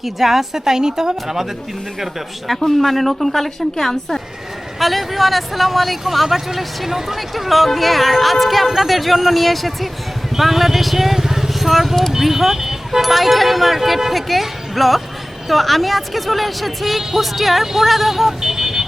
কি যা আছে তাই নিতে হবে? আর আমাদের তিন দিনকার ব্যবসা। এখন মানে নতুন কালেকশন কি আনছেন হ্যালো এভরিওয়ান আসসালামু আলাইকুম। আবার চলে এসেছি নতুন একটি ব্লগ নিয়ে। আর আজকে আপনাদের জন্য নিয়ে এসেছি বাংলাদেশের সর্ববৃহৎ পাইকারি মার্কেট থেকে ব্লগ তো আমি আজকে চলে এসেছি কুষ্টিয়ার পোড়াদহ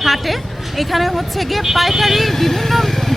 হাটে। এখানে হচ্ছে গিয়ে পাইকারি বিভিন্ন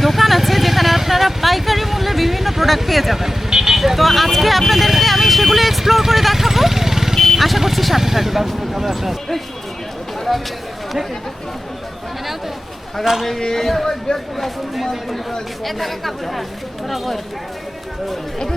দোকান আছে যেখানে আপনারা পাইকারি মূল্যে বিভিন্ন প্রোডাক্ট পেয়ে যাবেন। তো আজকে আপনাদেরকে আমি সেগুলো এক্সপ্লোর করে দেখাবো। আশা করছি সাথে থাকবেন একটু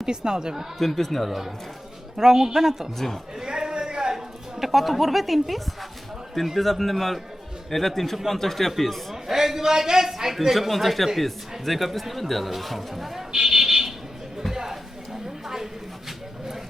পিস নেওয়া যাবে। তিন পিস নেওয়া যাবে। রং উঠবে না তো? জি না। এটা কত পড়বে তিন পিস তিন পিস আপনি আমার এটা তিনশো পঞ্চাশ টাকা পিস তিনশো পঞ্চাশ টাকা পিস যে কা পিস নেবেন দেওয়া যাবে সমস্যা নেই।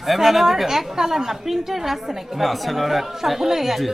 সালোয়ার এক কালার না প্রিন্টের আছে নাকি? না সালোয়ার সবগুলোই এক জি জি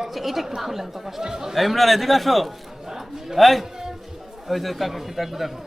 আচ্ছা, এটা একটু খুলেন তো কষ্ট ইমরান এদিকে আসো। এই ওই যে কাকা কি দেখো দেখো।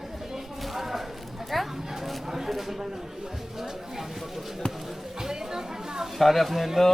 সাড়ে আপনি এলো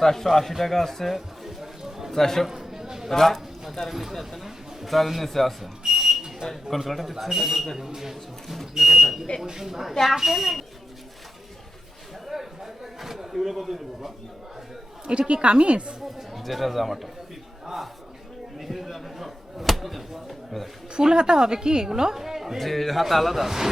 চারশো আশি টাকা আছে। চারশো চারের নিচে আছে কোন কালারটা দিচ্ছে এটা কি কামিজ? যেটা জামাটা। ফুল হাতা হবে কি এগুলো? যে হাতা আলাদা আছে।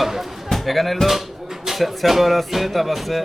হবে। এখানে হলো সালোয়ার আছে তারপর আছে।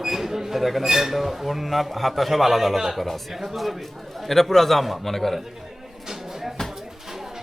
এটা হলো ওড়না হাতা সব আলাদা আলাদা করা আছে। এটা পুরো জামা মনে করেন।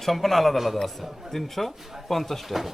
সম্পূর্ণ আলাদা আলাদা আছে। তিনশো পঞ্চাশ টাকা।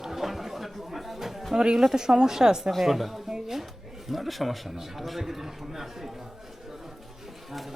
এগুলো তো সমস্যা আছে ভাই না এটা সমস্যা না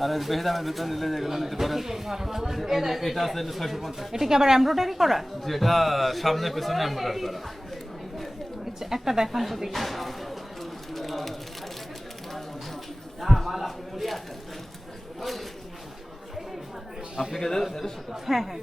আর এই দামের ভিতরে নিলে যেগুলো নিতে পারেন এটা আছে ছয়শো পঞ্চাশ। এটা কি আবার এমব্রয়ডারি করা? যেটা সামনে পেছনে এমব্রয়ডারি করা। আচ্ছা, একটা দেখান তো দেখি। আপনি কে? হ্যাঁ হ্যাঁ।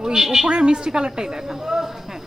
ওই উপরের মিষ্টি কালারটাই দেখান। হ্যাঁ।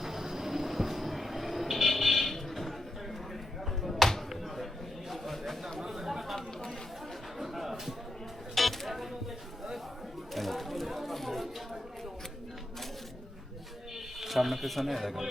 সামনে পেছনে দেখেন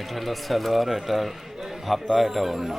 এটা- হলো সালোয়ার এটা হাতা এটা ওড়না।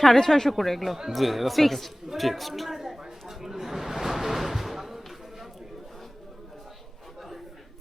সাড়ে ছয়শো করে এগুলো? জি ফিক্সড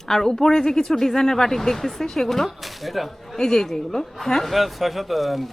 আর উপরে যে কিছু ডিজাইনের বাটিক দেখতেছে সেগুলো? এটা? এই যে এই যে এগুলো হ্যাঁ? এটা ছয়শো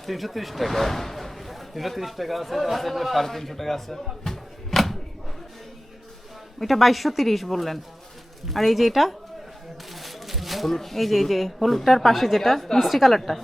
তিনশো তিরিশ টাকা। তিনশো তিরিশ টাকা আছে সাড়ে তিনশো টাকা আছে। এটা বাইশশো তিরিশ বললেন। আর এই যে এটা? এই যে এই যে হলুদটার পাশে যেটা মিষ্টি কালারটা।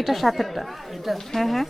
এটা সাথেরটা। হ্যাঁ হ্যাঁ।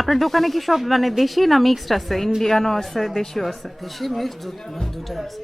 আপনার দোকানে কি সব মানে দেশি না মিক্সড আছে? ইন্ডিয়ানও আছে দেশিও আছে? দেশি মিক্স মানে দুইটা আছে।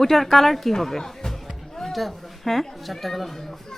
ওইটার কালার কি হবে? এটা হ্যাঁ? চারটা কালার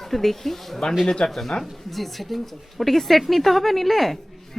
একটু দেখি। বান্ডিলে চারটা না? জি সেটিং ওটা কি সেট নিতে হবে নিলে?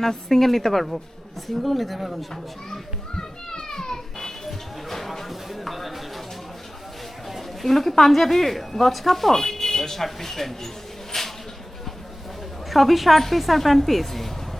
না সিঙ্গেল নিতে পারব। সিঙ্গেল নিতে পারবেন সমস্যা এগুলো কি পাঞ্জাবির গজ কাপড়? শার্ট পিস প্যান্ট সবই শার্ট পিস আর প্যান্ট পিস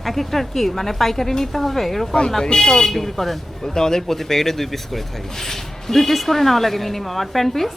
এক একটার কি? মানে পাইকারি নিতে হবে? এরকম না খুচরো বিক্রি করেন? বলতে আমাদের প্রতি প্যাকেটে দুই পিস করে থাকে। দুই পিস করে নেওয়া লাগে মিনিমাম আর প্যান্ট পিস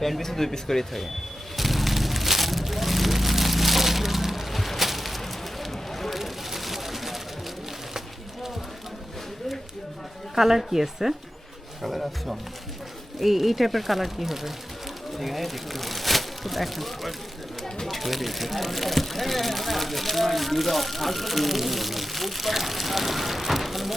প্যান্ট পিসে দুই পিস করে থাকে। কালার কি আছে? কালার আছে এই এই টাইপের কালার কি হবে? দেখেন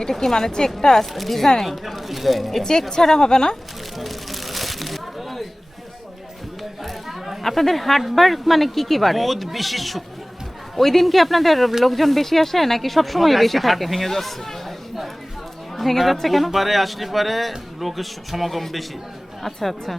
এটা কি মানে চেকটা ডিজাইন ডিজাইন এই চেক ছাড়া হবে না? আপনাদের হাটবার মানে কি কি বার বহুত বেশি শক্তি। ওই দিন কি আপনাদের লোকজন বেশি আসে নাকি সব সময় বেশি থাকে? ভেঙে যাচ্ছে। ভেঙে যাচ্ছে কেন? বুধবারে আসলে পারে লোকের সমাগম বেশি। আচ্ছা আচ্ছা।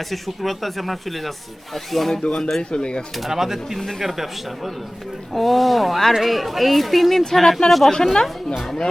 আজকে শুক্রবার তো আছে আমরা চলে যাচ্ছি। আজকে অনেক দোকানদারই চলে গেছে। আর আমাদের তিন দিনকার ব্যবসা বুঝলেন ও আর এই তিন দিন ছাড়া আপনারা বসেন না? না আমরা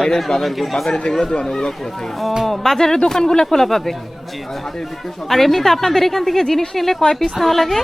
বাজার বাজার বাজারে যেগুলো দোকান ওগুলো খোলা থাকে। ও বাজারের দোকানগুলো খোলা পাবে। আর এমনিতে আপনাদের এখান থেকে জিনিস নিলে কয় পিস নেওয়া লাগে?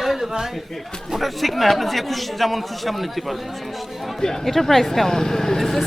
ওটা ঠিক না আপনি যে খুশি যেমন খুশি আপনি নিতে পারবেন এটার প্রাইস কেমন?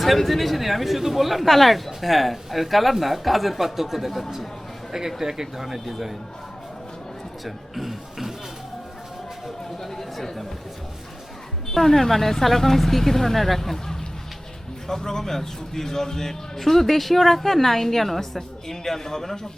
সেম জিনিসই নেই। আমি শুধু বললাম কালার হ্যাঁ কালার না কাজের পার্থক্য দেখাচ্ছি। এক একটা এক এক ধরনের ডিজাইন কিছু না। ধরনের মানে সালোয়ার কামিজ কি কি ধরনের রাখেন? সব রকমের আছে। সুতি জর্জেট। শুধু দেশীয় রাখেন না ইন্ডিয়ানও আছে? ইন্ডিয়ান হবে না সব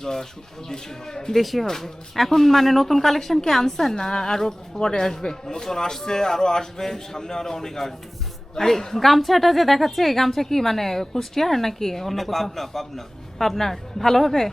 দেশি হবে। দেশি হবে। এখন মানে নতুন কালেকশন কি আনছেন না আরও পরে আসবে? নতুন আসছে আরও আসবে সামনে আরও অনেক আসবে। আর গামছাটা যে দেখাচ্ছে এই গামছা কি মানে কুষ্টিয়ার নাকি অন্য কোথাও? পাবনা পাবনা। পাবনার। ভালো হবে?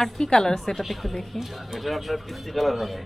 আর কি কালার আছে এটাতে একটু দেখি? এটা আপনার পিস্তি কালার হবে।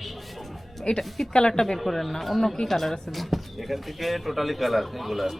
এটা পিত কালারটা বের করেন না অন্য কি কালার আছে? দেখি। এখান থেকে টোটালি কালার এগুলার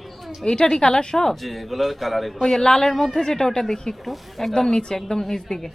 এইটারই কালার সব? যে এগুলার কালার এগুলো। ওই যে লালের মধ্যে যেটা ওটা দেখি একটু একদম নিচে একদম নিচ দিকে।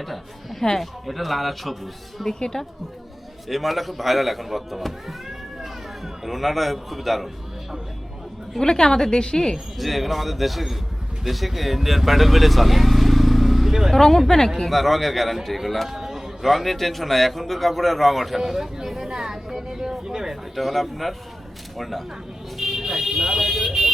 এটা? হ্যাঁ। এটা লাল আর সবুজ। দেখি এটা। এই মালটা খুব ভাইরাল এখন বর্তমানে। রোনাটা খুব দারুণ। এগুলো কি আমাদের দেশি? যে এগুলো আমাদের দেশে দেশে ইন্ডিয়ান প্যাডেল বেলে চলে। রং উঠবে নাকি? না রঙের গ্যারান্টি এগুলা। রং নিয়ে টেনশন নাই এখনকার কাপড়ের রং ওঠে না। এটা হলো আপনার ওড়না।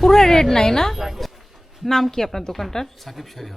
পুরো রেড নাই না? নাম কি আপনার দোকানটার? সাকিব শাড়ি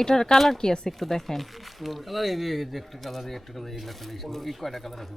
এটার কালার কি আছে একটু দেখেন। কালার এই এই একটা কালার একটা কালার এই কালার এই কয়টা কালার আছে?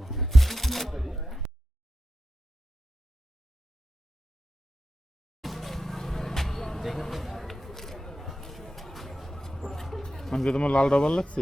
মানে তোমার লাল রবার লাগছে?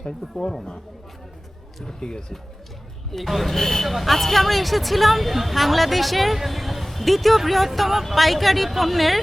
সাইজ তো পরো না। ঠিক আছে। আজকে আমরা এসেছিলাম বাংলাদেশের দ্বিতীয় বৃহত্তম পাইকারি পণ্যের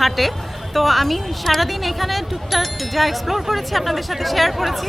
হাটে। তো আমি সারাদিন এখানে টুকটাক যা এক্সপ্লোর করেছি আপনাদের সাথে শেয়ার করেছি।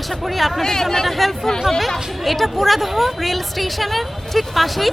আশা করি আপনাদের জন্য এটা হেল্পফুল হবে। এটা পুরাদহ রেল স্টেশনের ঠিক পাশেই।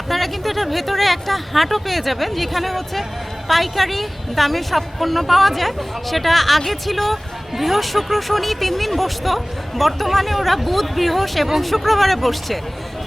আপনারা কিন্তু এটা ভেতরে একটা হাটও পেয়ে যাবেন, যেখানে হচ্ছে পাইকারি দামে সব পণ্য পাওয়া যায়। সেটা আগে ছিল বৃহস্পতি শুক্র শনি তিন দিন বসতো, বর্তমানে ওরা বুধ, বৃহস্প এবং শুক্রবারে বসছে।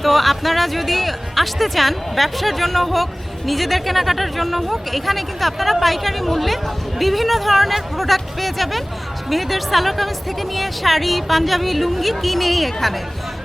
তো আপনারা যদি আসতে চান, ব্যবসার জন্য হোক নিজেদের কেনাকাটার জন্য হোক, এখানে কিন্তু আপনারা পাইকারি মূল্যে বিভিন্ন ধরনের প্রোডাক্ট পেয়ে যাবেন। মেয়েদের সালোয়ার কামিজ থেকে নিয়ে শাড়ি, পাঞ্জাবি, লুঙ্গি কিনেই এখানে।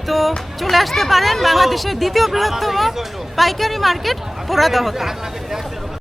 তো চলে আসতে পারেন বাংলাদেশের দ্বিতীয় বৃহত্তম পাইকারি মার্কেট পোড়াদহতে